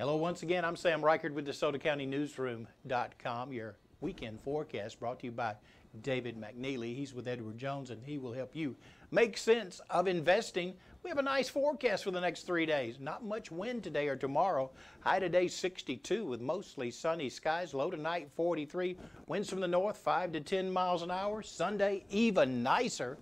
Hello, once again. I'm Sam Rikard with DeSotoCountyNewsroom.com. Your weekend forecast brought to you by David McNeely. He's with Edward Jones, and he will help you make sense of investing. We have a nice forecast for the next three days. Not much wind today or tomorrow. High today 62 with mostly sunny skies. Low tonight 43. Winds from the north 5 to 10 miles an hour. Sunday even nicer.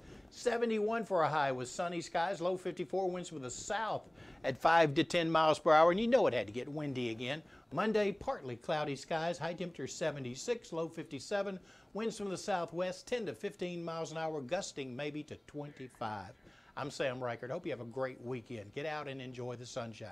71 for a high with sunny skies, low 54 winds from the south at 5 to 10 miles per hour, and you know it had to get windy again. Monday, partly cloudy skies, high temperature 76, low 57, winds from the southwest 10 to 15 miles an hour, gusting maybe to 25. I'm Sam Rikard. Hope you have a great weekend. Get out and enjoy the sunshine.